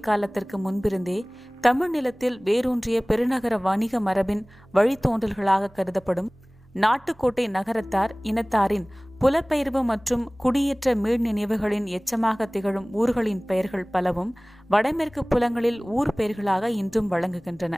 காலத்திற்கு முன்பிருந்தே தமிழ் நிலத்தில் வேரூன்றிய பெருநகர வணிக மரபின் வழித்தோன்றல்களாக கருதப்படும் நாட்டுக்கோட்டை நகரத்தார் இனத்தாரின் புலப்பெயர்வு மற்றும் குடியேற்ற மீள் நினைவுகளின் எச்சமாக திகழும் ஊர்களின் பெயர்கள் பலவும் வடமேற்கு புலங்களில் ஊர் பெயர்களாக இன்றும் வழங்குகின்றன.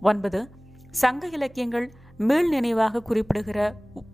ஒன்பது சங்க இலக்கியங்கள் மீள் நினைவாக குறிப்பிடுகிற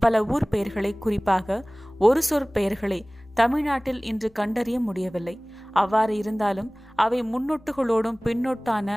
பல ஊர் பெயர்களை குறிப்பாக ஒரு சொற் பெயர்களை தமிழ்நாட்டில் இன்று கண்டறிய முடியவில்லை. அவ்வாறு இருந்தாலும் அவை முன்னொட்டுகளோடும் பின்னொட்டான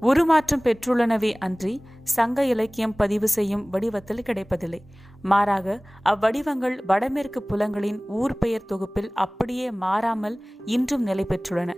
உருமாற்றம் பெற்றுள்ளனவே அன்றி சங்க இலக்கியம் பதிவு செய்யும் வடிவத்தில் கிடைப்பதில்லை. மாறாக அவ்வடிவங்கள் வடமேற்கு புலங்களின் ஊர் பெயர் தொகுப்பில் அப்படியே மாறாமல் இன்றும் நிலை பெற்றுள்ளன.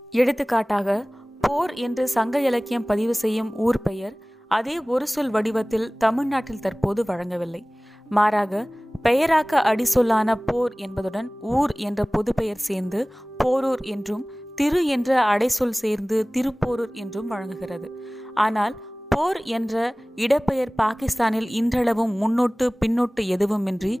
எடுத்துக்காட்டாக போர் என்று சங்க இலக்கியம் பதிவு செய்யும் ஊர் பெயர் அதே ஒரு சொல் வடிவத்தில் தமிழ்நாட்டில் தற்போது வழங்கவில்லை. மாறாக பெயராக்க அடிசொல்லான போர் என்பதுடன் ஊர் என்ற பொது பெயர் சேர்ந்து போரூர் என்றும் திரு என்ற அடைசொல் சேர்ந்து திருப்போரூர் என்றும் வழங்குகிறது. ஆனால் போர் என்ற இடப்பெயர் பாகிஸ்தானில் இன்றளவும் முன்னோட்டு பின்னோட்டு எதுவுமின்றி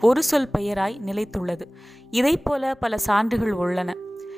ஒரு சொல் பெயராய் நிலைத்துள்ளது. இதைப்போல பல சான்றுகள் உள்ளன.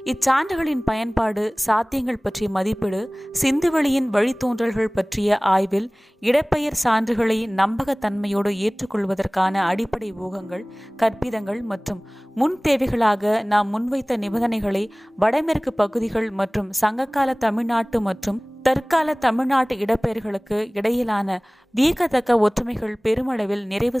இச்சான்றுகளின் பயன்பாடு சாத்தியங்கள் பற்றிய மதிப்பீடு சிந்துவெளியின் வழித்தோன்றல்கள் பற்றிய ஆய்வில் இடப்பெயர் சான்றுகளை நம்பகத்தன்மையோடு ஏற்றுக்கொள்வதற்கான அடிப்படை ஊகங்கள் கற்பிதங்கள் மற்றும் முன் தேவைகளாக நாம் முன்வைத்த நிபந்தனைகளை வடமேற்கு பகுதிகள் மற்றும் சங்ககால தமிழ்நாட்டு மற்றும் தற்கால தமிழ்நாட்டு இடப்பெயர்களுக்கு இடையிலான வியக்கத்தக்க ஒற்றுமைகள் பெருமளவில் நிறைவு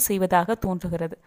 செய்வதாக தோன்றுகிறது.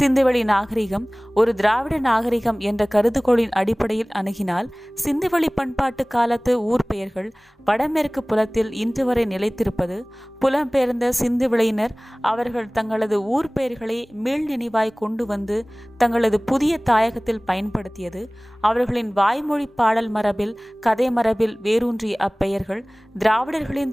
சிந்துவெளி நாகரிகம் ஒரு திராவிட நாகரிகம் என்ற கருதுகோளின் அடிப்படையில் அணுகினால் சிந்துவெளி பண்பாட்டு காலத்து ஊர் பெயர்கள் வடமேற்கு புலத்தில் இன்று வரை நிலைத்திருப்பது புலம்பெயர்ந்த சிந்துவிளையினர் அவர்கள் தங்களது ஊர் பெயர்களை மீள் நினைவாய் கொண்டு வந்து தங்களது புதிய தாயகத்தில் பயன்படுத்தியது. அவர்களின் வாய்மொழி பாடல் மரபில் கதை மரபில் வேரூன்றிய அப்பெயர்கள் திராவிடர்களின்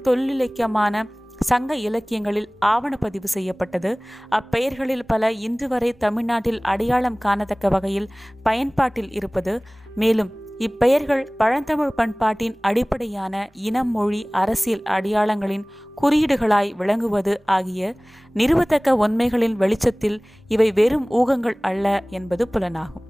தொழிலிலக்கியமான சங்க இலக்கியங்களில் ஆவணப்பதிவு செய்யப்பட்டது. அப்பெயர்களில் பல இன்று வரை தமிழ்நாட்டில் அடையாளம் காணத்தக்க வகையில் பயன்பாட்டில் இருப்பது. மேலும் இப்பெயர்கள் பழந்தமிழ் பண்பாட்டின் அடிப்படையான இனம் மொழி அரசியல் அடையாளங்களின் குறியீடுகளாய் விளங்குவது ஆகிய நிறுவத்தக்க உண்மைகளின் வெளிச்சத்தில் இவை வெறும் ஊகங்கள் அல்ல என்பது புலனாகும்.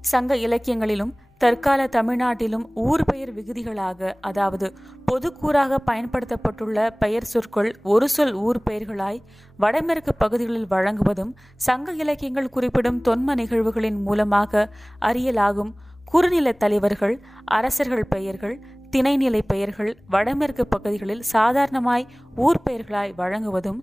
சங்க இலக்கியங்களிலும் தற்கால தமிழ்நாட்டிலும் ஊர் பெயர் விகுதிகளாக அதாவது பொதுக்கூறாக பயன்படுத்தப்பட்டுள்ள பெயர் சொற்கள் ஒரு சொல் ஊர் பெயர்களாய் வடமேற்கு பகுதிகளில் வழங்குவதும் சங்க இலக்கியங்கள் குறிப்பிடும் தொன்ம நிகழ்வுகளின் மூலமாக அறியலாகும் குறுநில தலைவர்கள் அரசர்கள் பெயர்கள் திணைநிலை பெயர்கள் வடமேற்கு பகுதிகளில் சாதாரணமாய் ஊர் பெயர்களாய் வழங்குவதும்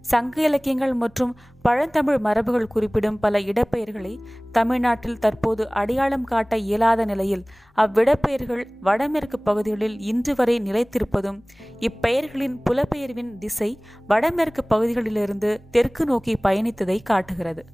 சங்க இலக்கியங்கள் மற்றும் பழந்தமிழ் மரபுகள் குறிப்பிடும் பல இடப்பெயர்களை தமிழ்நாட்டில் தற்போது அடையாளம் காட்ட இயலாத நிலையில் அவ்விடப்பெயர்கள் வடமேற்கு பகுதிகளில் இன்று வரை நிலைத்திருப்பதும் இப்பெயர்களின் புலப்பெயர்வின் திசை வடமேற்கு பகுதிகளிலிருந்து தெற்கு நோக்கி பயணித்ததை காட்டுகிறது.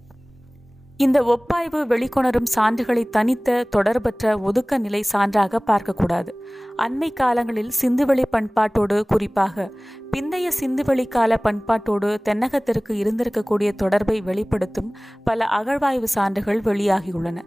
இந்த ஒப்பாய்வு வெளிக்கொணரும் சான்றுகளை தனித்த தொடர்பற்ற ஒதுக்க நிலை சான்றாக பார்க்கக்கூடாது. அண்மை காலங்களில் சிந்துவெளி பண்பாட்டோடு குறிப்பாக பிந்தைய சிந்துவெளி கால பண்பாட்டோடு தென்னகத்திற்கு இருந்திருக்கக்கூடிய தொடர்பை வெளிப்படுத்தும் பல அகழ்வாய்வு சான்றுகள் வெளியாகியுள்ளன.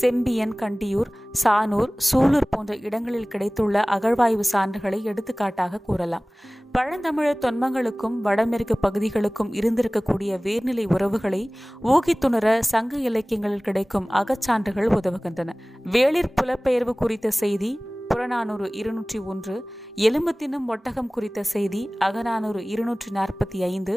செம்பியன் கண்டியூர் சானூர் சூலூர் போன்ற இடங்களில் கிடைத்துள்ள அகழ்வாய்வு சான்றுகளை எடுத்துக்காட்டாக கூறலாம். பழந்தமிழர் தொன்மங்களுக்கும் வடமேற்கு பகுதிகளுக்கும் இருந்திருக்கக்கூடிய வேர்நிலை உறவுகளை ஊகித்துணர சங்க இலக்கியங்களில் கிடைக்கும் அகச்சான்றுகள் உதவுகின்றன. வேளிர் புலப்பெயர்வு குறித்த செய்தி புறநானூறு இருநூற்றி ஒன்று எலும்பு தின்னும் ஒட்டகம் குறித்த செய்தி அகநானூறு இருநூற்றி நாற்பத்தி ஐந்து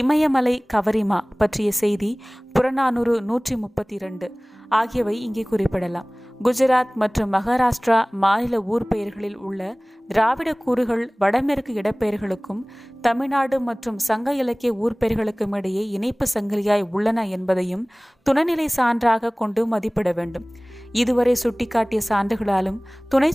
இமயமலை கவரிமா பற்றிய செய்தி புறநானூறு நூற்றி முப்பத்தி இரண்டு ஆகியவை இங்கே குறிப்பிடலாம். குஜராத் மற்றும் மகாராஷ்டிரா மாநில ஊர் பெயர்களில் உள்ள திராவிட கூறுகள் வடமேற்கு இடப்பெயர்களுக்கும் தமிழ்நாடு மற்றும் சங்க இலக்கிய ஊர்பெயர்களுக்கும் இடையே இணைப்பு சங்கிலியாய் உள்ளன என்பதையும் துணைநிலை சான்றாக கொண்டு மதிப்பிட வேண்டும். இதுவரை சுட்டிக்காட்டிய சான்றுகளாலும் துணை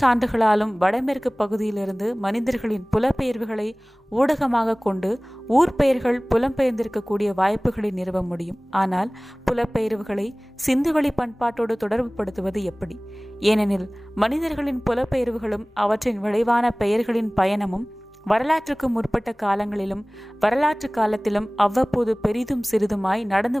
சான்றுகளாலும் வடமேற்கு பகுதியிலிருந்து மனிதர்களின் புலப்பெயர்வுகளை ஊடகமாக கொண்டு ஊர் பெயர்கள் புலம்பெயர்ந்திருக்கக்கூடிய வாய்ப்புகளை நிறுவ முடியும். ஆனால் புலப்பெயர்வுகளை சிந்துவெளி பண்பாட்டோடு தொடர்புபடுத்துவது எப்படி? ஏனெனில் மனிதர்களின் புலப்பெயர்வுகளும் அவற்றின் விளைவான பெயர்களின் பயணமும் வரலாற்றுக்கு முற்பட்ட காலங்களிலும் வரலாற்று காலத்திலும் அவ்வப்போது பெரிதும் சிறிதுமாய் நடந்து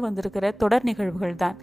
வந்திருக்கிற தொடர் நிகழ்வுகள்தான்.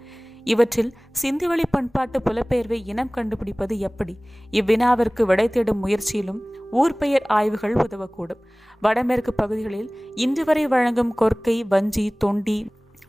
இவற்றில் சிந்துவெளி பண்பாட்டு புலப்பெயர்வை இனம் கண்டுபிடிப்பது எப்படி? இவ்வினாவிற்கு விடை தேடும் முயற்சியிலும் ஊர்பெயர் ஆய்வுகள் உதவக்கூடும். வடமேற்கு பகுதிகளில் இன்று வரை வழங்கும் கொர்க்கை வஞ்சி தொண்டி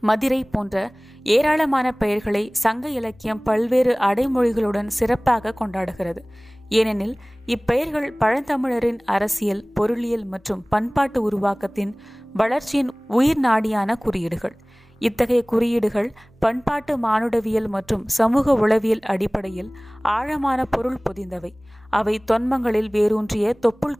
மதிரை போன்ற ஏராளமான பெயர்களை சங்க இலக்கியம் பல்வேறு அடைமொழிகளுடன் சிறப்பாக கொண்டாடுகிறது. ஏனெனில் இப்பெயர்கள் பழந்தமிழரின் அரசியல் பொருளியல் மற்றும் பண்பாட்டு உருவாக்கத்தின் வளர்ச்சியின் உயிர் நாடியான குறியீடுகள். இத்தகைய குறியீடுகள் பண்பாட்டு மானுடவியல் மற்றும் சமூக உளவியல் அடிப்படையில் ஆழமான பொருள் பொதிந்தவை. அவை தொன்மங்களில் வேரூன்றிய தொப்புள்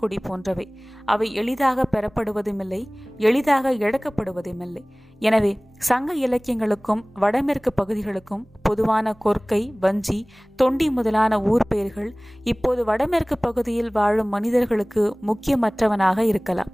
கொடி போன்றவை. அவை எளிதாக பெறப்படுவதுமில்லை எளிதாக இழக்கப்படுவதுமில்லை எனவே சங்க இலக்கியங்களுக்கும் வடமேற்கு பகுதிகளுக்கும் பொதுவான கொர்க்கை வஞ்சி தொண்டி முதலான ஊர் பெயர்கள் இப்போது வடமேற்கு பகுதியில் வாழும் மனிதர்களுக்கு முக்கியமற்றவனாக இருக்கலாம்.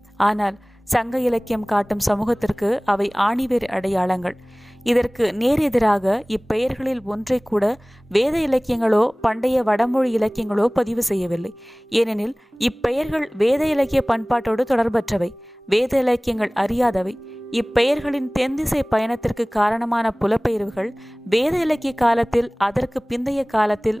ஆனால் சங்க இலக்கியம் காட்டும் சமூகத்திற்கு அவை ஆணிவேர் அடையாளங்கள். இதற்கு நேர் எதிராக இப்பெயர்களில் ஒன்றை கூட வேத இலக்கியங்களோ பண்டைய வடமொழி இலக்கியங்களோ பதிவு செய்யவில்லை. ஏனெனில் இப்பெயர்கள் வேத இலக்கிய பண்பாட்டோடு தொடர்பற்றவை. வேத இலக்கியங்கள் அறியாதவை. இப்பெயர்களின் தென்திசை பயணத்திற்கு காரணமான புலப்பெயர்வுகள் வேத இலக்கிய காலத்தில் அதற்கு பிந்தைய காலத்தில்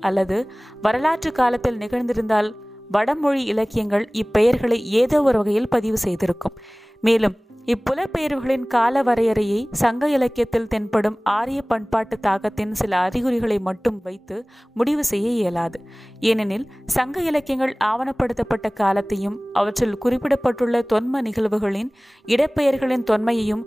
அல்லது வரலாற்று காலத்தில் நிகழ்ந்திருந்தால் வடமொழி இலக்கியங்கள் இப்பெயர்களை ஏதோ ஒரு வகையில் பதிவு செய்திருக்கும். மேலும் இப்புலப்பெயர்வுகளின் கால வரையறையை சங்க இலக்கியத்தில் தென்படும் ஆரிய பண்பாட்டு தாக்கத்தின் சில அறிகுறிகளை மட்டும் வைத்து முடிவு செய்ய இயலாது. ஏனெனில் சங்க இலக்கியங்கள் ஆவணப்படுத்தப்பட்ட காலத்தையும் அவற்றில் குறிப்பிடப்பட்டுள்ள தொன்ம நிகழ்வுகளின் இடப்பெயர்களின் தொன்மையையும்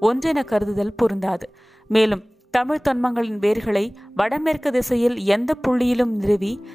ஒன்றென கருதுதல் பொருந்தாது. மேலும் தமிழ் தொன்மங்களின் வேர்களை வடமேற்கு திசையில் எந்த புள்ளியிலும் நிறுவி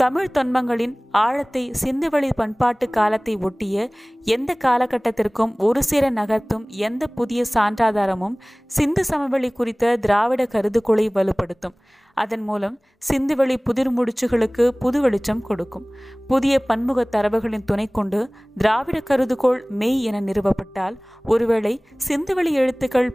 தமிழ் தொன்மங்களின் ஆழத்தை சிந்துவெளி பண்பாட்டு காலத்தை ஒட்டிய எந்த காலகட்டத்திற்கும் ஒரு சிற நகர்த்தும் எந்த புதிய சான்றாதாரமும் சிந்து சமவெளி குறித்த திராவிட கருதுகோளை வலுப்படுத்தும். அதன் மூலம் சிந்துவெளி புதிர் முடிச்சுகளுக்கு புது வெளிச்சம் கொடுக்கும். புதிய பன்முக தரவுகளின் துணை கொண்டு திராவிட கருதுகோள் மெய் என நிறுவப்பட்டால் ஒருவேளை சிந்துவெளி எழுத்துக்கள்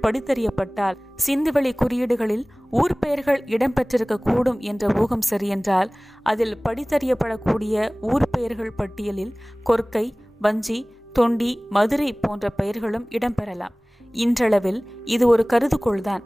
படித்தறியப்பட்டால் சிந்துவெளி குறியீடுகளில் ஊர் பெயர்கள் இடம்பெற்றிருக்க கூடும் என்ற ஊகம் சரியென்றால் அதில் படித்தறியப்படக்கூடிய ஊர் பெயர்கள் பட்டியலில் கொர்க்கை வஞ்சி தொண்டி மதுரை போன்ற பெயர்களும் இடம்பெறலாம் இன்றளவில் இது ஒரு கருதுகோள்தான்.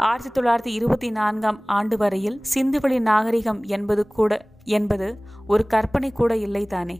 ஆயிரத்தி தொள்ளாயிரத்தி இருபத்தி நான்காம் ஆண்டு வரையில் சிந்துவெளி நாகரிகம் என்பது கூட என்பது ஒரு கற்பனை கூட இல்லை தானே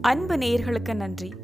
அன்பு நேயர்களுக்கு நன்றி.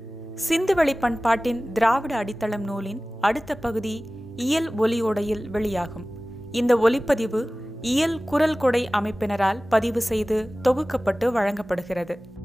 சிந்துவெளி பண்பாட்டின் திராவிட அடித்தளம் நூலின் அடுத்த பகுதி இயல் ஒலியோடையில் வெளியாகும். இந்த ஒலிப்பதிவு இயல் குரல் கொடை அமைப்பினரால் பதிவு செய்து தொகுக்கப்பட்டு வழங்கப்படுகிறது.